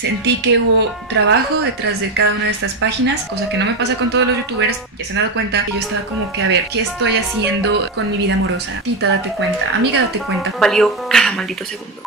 Sentí que hubo trabajo detrás de cada una de estas páginas, cosa que no me pasa con todos los youtubers. Ya se han dado cuenta que yo estaba como que a ver, ¿qué estoy haciendo con mi vida amorosa? Tita, date cuenta. Amiga, date cuenta. Valió cada maldito segundo.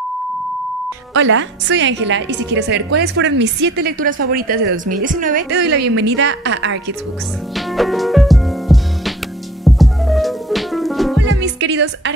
Hola, soy Ángela y si quieres saber cuáles fueron mis 7 lecturas favoritas de 2019, te doy la bienvenida a Arkids Books.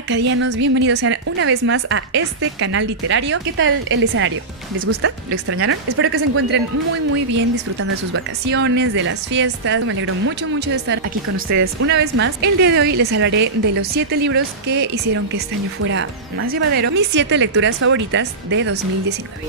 Queridos arcadianos, bienvenidos sean una vez más a este canal literario. ¿Qué tal el escenario? ¿Les gusta? ¿Lo extrañaron? Espero que se encuentren muy muy bien disfrutando de sus vacaciones, de las fiestas. Me alegro mucho mucho de estar aquí con ustedes una vez más. El día de hoy les hablaré de los 7 libros que hicieron que este año fuera más llevadero, mis 7 lecturas favoritas de 2019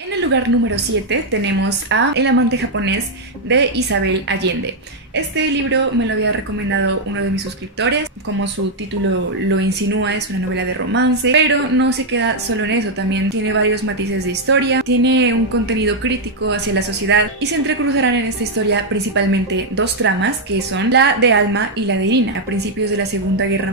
En el lugar número 7 tenemos a El amante japonés de Isabel Allende. Este libro me lo había recomendado uno de mis suscriptores, como su título lo insinúa, es una novela de romance, pero no se queda solo en eso, también tiene varios matices de historia, tiene un contenido crítico hacia la sociedad y se entrecruzarán en esta historia principalmente dos tramas, que son la de Alma y la de Irina. A principios de la Segunda Guerra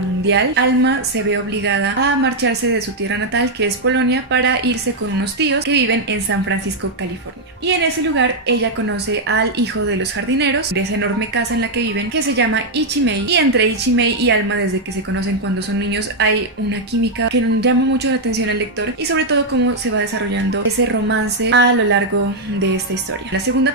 Mundial, Alma se ve obligada a marcharse de su tierra natal, que es Polonia, para irse con unos tíos que viven en San Francisco, California. Y en ese lugar ella conoce al hijo de los jardineros, de ese enorme casa en la que viven que se llama Ichimei y entre Ichimei y Alma desde que se conocen cuando son niños hay una química que llama mucho la atención al lector y sobre todo cómo se va desarrollando ese romance a lo largo de esta historia. La segunda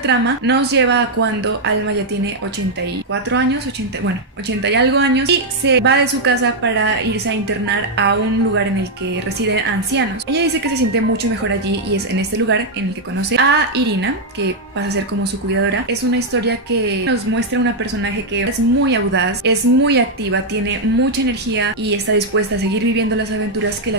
trama nos lleva a cuando Alma ya tiene 84 años, 80, bueno, 80 y algo años y se va de su casa para irse a internar a un lugar en el que residen ancianos. Ella dice que se siente mucho mejor allí y es en este lugar en el que conoce a Irina, que pasa a ser como su cuidadora. Es una historia que nos muestra una personaje que es muy audaz, es muy activa, tiene mucha energía y está dispuesta a seguir viviendo las aventuras que la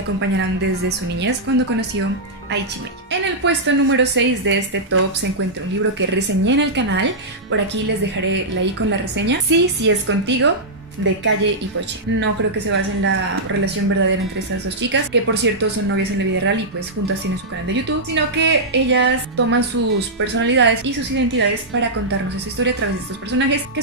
acompañarán desde su niñez cuando conoció a Ichimei. En el puesto número 6 de este top se encuentra un libro que reseñé en el canal. Por aquí les dejaré la i con la reseña. Sí, sí es contigo, de Calle y Poche. No creo que se base en la relación verdadera entre estas dos chicas, que por cierto son novias en la vida real y pues juntas tienen su canal de YouTube, sino que ellas toman sus personalidades y sus identidades para contarnos esa historia a través de estos personajes que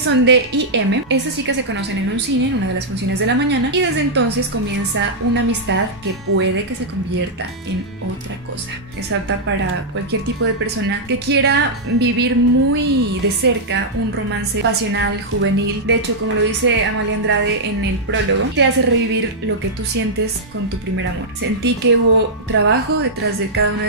son de IM. Estas chicas se conocen en un cine, en una de las funciones de la mañana, y desde entonces comienza una amistad que puede que se convierta en otra cosa. Es apta para cualquier tipo de persona que quiera vivir muy de cerca un romance pasional, juvenil. De hecho, como lo dice Amalia Andrade en el prólogo, te hace revivir lo que tú sientes con tu primer amor. Sentí que hubo trabajo detrás de cada una de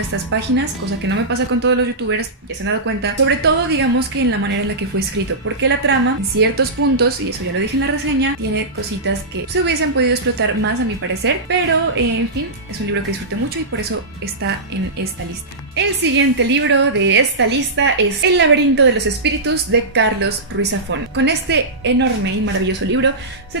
estas páginas, cosa que no me pasa con todos los youtubers, ya se han dado cuenta. Sobre todo, digamos que en la manera en la que fue escrito, porque la trama, en ciertos puntos, y eso ya lo dije en la reseña, tiene cositas que se hubiesen podido explotar más a mi parecer, pero en fin, es un libro que disfruté mucho y por eso está en esta lista. El siguiente libro de esta lista es El laberinto de los espíritus de Carlos Ruiz Zafón. Con este enorme y maravilloso libro se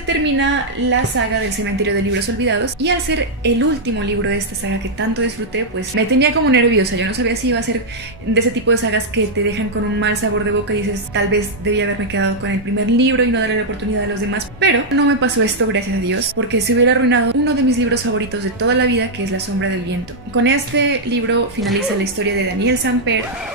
termina la saga del cementerio de libros olvidados y al ser el último libro de esta saga que tanto disfruté, pues me tenía como nerviosa. Yo no sabía si iba a ser de ese tipo de sagas que te dejan con un mal sabor de boca y dices, tal vez debía haberme quedado con el primer libro y no darle la oportunidad a los demás. Pero no me pasó esto, gracias a Dios, porque se hubiera arruinado uno de mis libros favoritos de toda la vida, que es La sombra del viento. Con este libro finaliza la historia de Daniel Samper,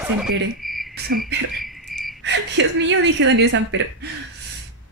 Sampere, Samper. Dios mío, dije Daniel Samper.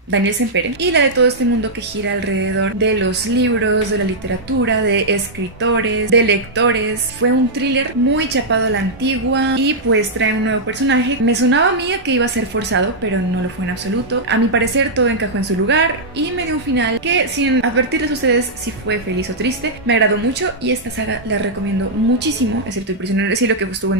Daniel Sempere, y la de todo este mundo que gira alrededor de los libros, de la literatura, de escritores, de lectores. Fue un thriller muy chapado a la antigua y pues trae un nuevo personaje. Me sonaba a mí que iba a ser forzado, pero no lo fue en absoluto. A mi parecer todo encajó en su lugar y me dio un final que sin advertirles a ustedes si fue feliz o triste, me agradó mucho y esta saga la recomiendo muchísimo, excepto El prisionero del cielo que estuvo en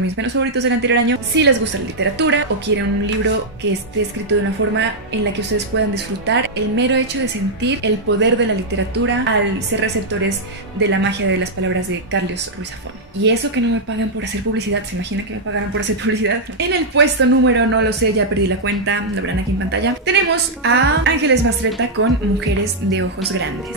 mis menos favoritos del anterior año. Si les gusta la literatura o quieren un libro que esté escrito de una forma en la que ustedes puedan disfrutar el mero hecho de sentir el poder de la literatura al ser receptores de la magia de las palabras de Carlos Ruiz Zafón. Y eso que no me pagan por hacer publicidad, ¿se imagina que me pagaran por hacer publicidad? En el puesto número, no lo sé, ya perdí la cuenta, lo verán aquí en pantalla, tenemos a Ángeles Mastreta con Mujeres de Ojos Grandes.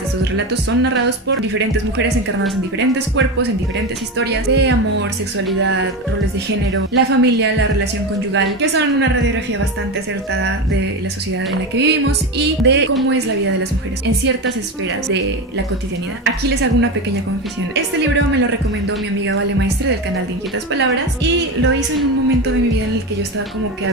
Estos relatos son narrados por diferentes mujeres encarnadas en diferentes cuerpos, en diferentes historias de amor, sexualidad, roles de género, la familia, la relación conyugal, que son una radiografía bastante acertada de la sociedad en la que vivimos y de cómo es la vida de las mujeres en ciertas esferas de la cotidianidad. Aquí les hago una pequeña confesión. Este libro me lo recomendó mi amiga Vale Maestre del canal de Inquietas Palabras y lo hizo en un momento de mi vida en el que yo estaba como que a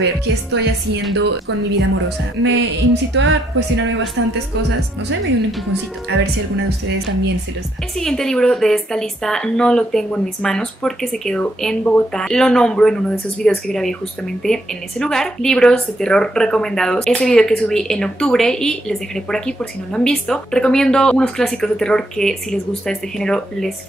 ver, ¿qué estoy haciendo con mi vida amorosa? Me incitó a cuestionarme bastantes cosas, no sé, me dio un empujoncito, a ver si alguna de ustedes también se los da. El siguiente libro de esta lista no lo tengo en mis manos porque se quedó en Bogotá. Lo nombro en uno de esos videos que grabé justamente en ese lugar. Libros de terror recomendados. Ese video que subí en y les dejaré por aquí por si no lo han visto. Recomiendo unos clásicos de terror que si les gusta este género les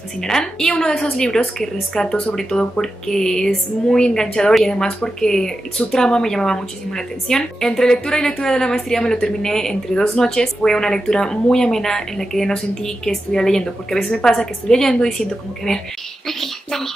fascinarán. Y uno de esos libros que rescato sobre todo porque es muy enganchador y además porque su trama me llamaba muchísimo la atención. Entre lectura y lectura de la maestría me lo terminé entre dos noches. Fue una lectura muy amena en la que no sentí que estuviera leyendo porque a veces me pasa que estoy leyendo y siento como que ver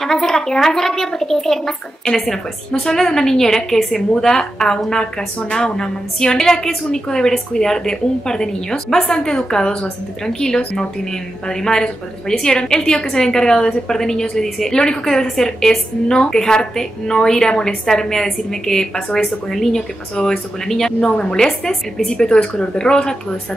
avanza rápido, avanza rápido porque tienes que leer más cosas. En este no fue así. Nos habla de una niñera que se muda a una casona, a una mansión, en la que su único deber es cuidar de un par de niños bastante educados, bastante tranquilos, no tienen padre y madre, sus padres fallecieron. El tío que se ha encargado de ese par de niños le dice, lo único que debes hacer es no quejarte, no ir a molestarme, a decirme que pasó esto con el niño, que pasó esto con la niña, no me molestes. Al principio todo es color de rosa, todo está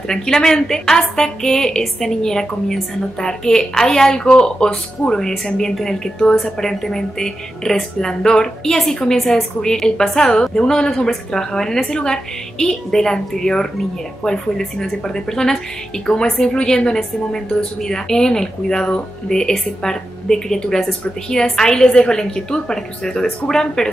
tranquilamente, hasta que esta niñera comienza a notar que hay algo oscuro en ese ambiente en el que todo es aparentemente resplandor y así comienza a descubrir el pasado de uno de los hombres que trabajaban en ese lugar y de la anterior niñera, cuál fue el destino de ese par de personas y cómo está influyendo en este momento de su vida en el cuidado de ese par de criaturas desprotegidas. Ahí les dejo la inquietud para que ustedes lo descubran, pero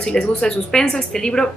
si les gusta el suspenso, este libro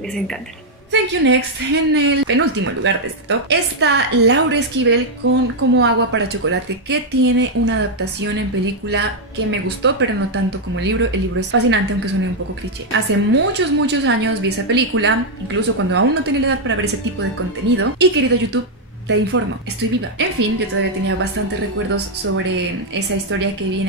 les encantará. Thank You Next, en el penúltimo lugar de este top, está Laura Esquivel con Como agua para chocolate, que tiene una adaptación en película que me gustó, pero no tanto como el libro. El libro es fascinante, aunque suene un poco cliché. Hace muchos, muchos años vi esa película, incluso cuando aún no tenía la edad para ver ese tipo de contenido. Y querido YouTube, te informo, estoy viva. En fin, yo todavía tenía bastantes recuerdos sobre esa historia que vi en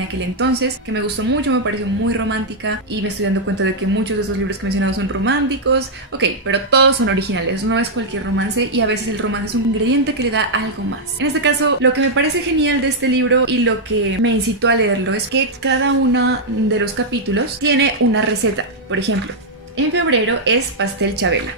aquel entonces, que me gustó mucho, me pareció muy romántica y me estoy dando cuenta de que muchos de esos libros que he mencionado son románticos. Ok, pero todos son originales, no es cualquier romance y a veces el romance es un ingrediente que le da algo más. En este caso, lo que me parece genial de este libro y lo que me incitó a leerlo es que cada uno de los capítulos tiene una receta. Por ejemplo, en febrero es pastel chabela.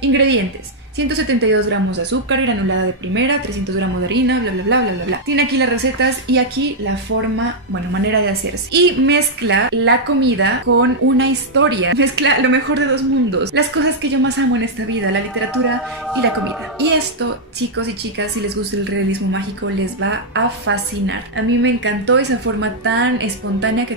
Ingredientes 172 gramos de azúcar granulada de primera, 300 gramos de harina, bla bla bla bla bla bla. Tiene aquí las recetas y aquí la forma, bueno, manera de hacerse. Y mezcla la comida con una historia. Mezcla lo mejor de dos mundos. Las cosas que yo más amo en esta vida, la literatura y la comida. Y esto, chicos y chicas, si les gusta el realismo mágico, les va a fascinar. A mí me encantó esa forma tan espontánea que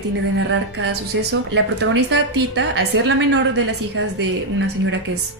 tiene de narrar cada suceso. La protagonista, Tita, al ser la menor de las hijas de una señora que es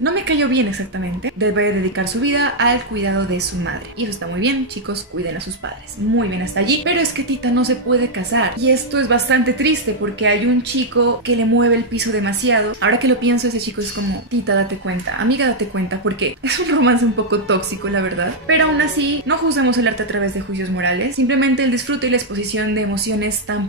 no me cayó bien exactamente. Debe dedicar su vida al cuidado de su madre. Y eso está muy bien, chicos, cuiden a sus padres. Muy bien hasta allí. Pero es que Tita no se puede casar. Y esto es bastante triste porque hay un chico que le mueve el piso demasiado. Ahora que lo pienso, ese chico es como, Tita, date cuenta, amiga, date cuenta, porque es un romance un poco tóxico, la verdad. Pero aún así, no juzgamos el arte a través de juicios morales. Simplemente el disfrute y la exposición de emociones tan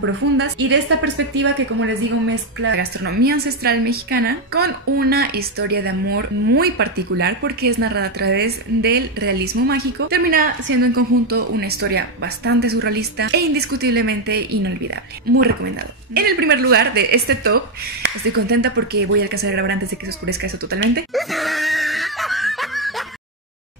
profundas. Y de esta perspectiva que, como les digo, mezcla gastronomía ancestral mexicana con una historia de amor muy particular porque es narrada a través del realismo mágico, termina siendo en conjunto una historia bastante surrealista e indiscutiblemente inolvidable. Muy recomendado. En el primer lugar de este top, estoy contenta porque voy a alcanzar a grabar antes de que se oscurezca eso totalmente.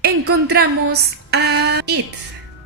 Encontramos a It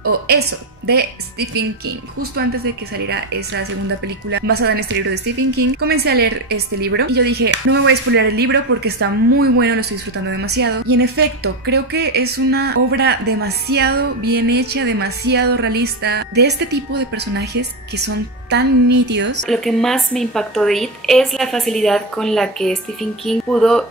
o Eso de Stephen King. Justo antes de que saliera esa segunda película basada en este libro de Stephen King, comencé a leer este libro y yo dije, no me voy a spoiler el libro porque está muy bueno, lo estoy disfrutando demasiado. Y en efecto, creo que es una obra demasiado bien hecha, demasiado realista, de este tipo de personajes que son tan nítidos. Lo que más me impactó de It es la facilidad con la que Stephen King pudo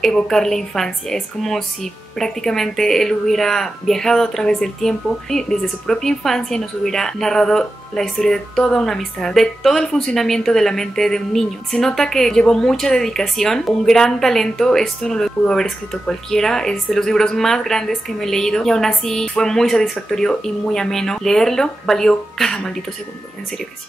evocar la infancia. Es como si prácticamente él hubiera viajado a través del tiempo y desde su propia infancia nos hubiera narrado la historia de toda una amistad, de todo el funcionamiento de la mente de un niño. Se nota que llevó mucha dedicación, un gran talento, esto no lo pudo haber escrito cualquiera, es de los libros más grandes que me he leído y aún así fue muy satisfactorio y muy ameno leerlo, valió cada maldito segundo, en serio que sí.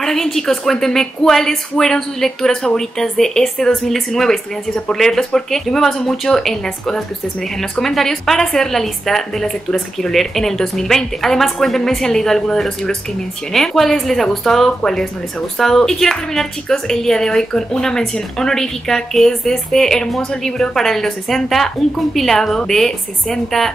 Ahora bien chicos, cuéntenme cuáles fueron sus lecturas favoritas de este 2019. Estoy ansiosa por leerlos porque yo me baso mucho en las cosas que ustedes me dejan en los comentarios para hacer la lista de las lecturas que quiero leer en el 2020. Además, cuéntenme si han leído alguno de los libros que mencioné, cuáles les ha gustado, cuáles no les ha gustado. Y quiero terminar chicos el día de hoy con una mención honorífica que es de este hermoso libro para los 60, un compilado de 60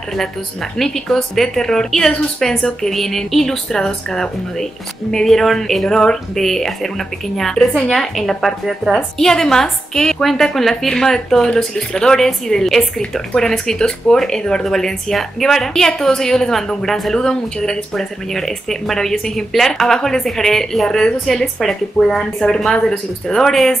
relatos magníficos de terror y de suspenso que vienen ilustrados cada uno de ellos. Me dieron el honor de hacer una pequeña reseña en la parte de atrás y además que cuenta con la firma de todos los ilustradores y del escritor. Fueron escritos por Eduardo Valencia Guevara y a todos ellos les mando un gran saludo, muchas gracias por hacerme llegar este maravilloso ejemplar. Abajo les dejaré las redes sociales para que puedan saber más de los ilustradores,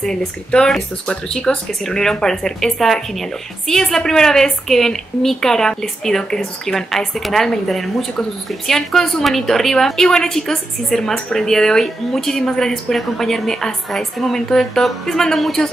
del escritor, estos cuatro chicos que se reunieron para hacer esta genial obra. Si es la primera vez que ven mi cara, les pido que se suscriban a este canal, me ayudarán mucho con su suscripción, con su manito arriba. Y bueno chicos, sin ser más por el día de hoy, muchas muchísimas gracias por acompañarme hasta este momento del top. Les mando muchos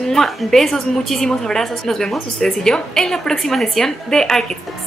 besos, muchísimos abrazos. Nos vemos ustedes y yo en la próxima sesión de Architects.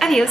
Adiós.